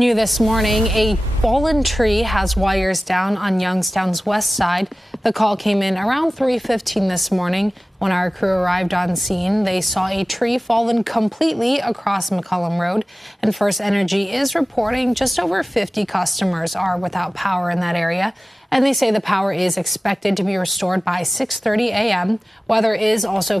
New this morning, a fallen tree has wires down on Youngstown's west side. The call came in around 3:15 this morning. When our crew arrived on scene, they saw a tree fallen completely across McCollum Road. And First Energy is reporting just over 50 customers are without power in that area. And they say the power is expected to be restored by 6:30 a.m. Weather is also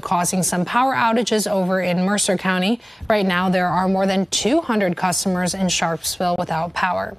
causing some power outages over in Mercer County. Right now, there are more than 200 customers in Sharpsville without power.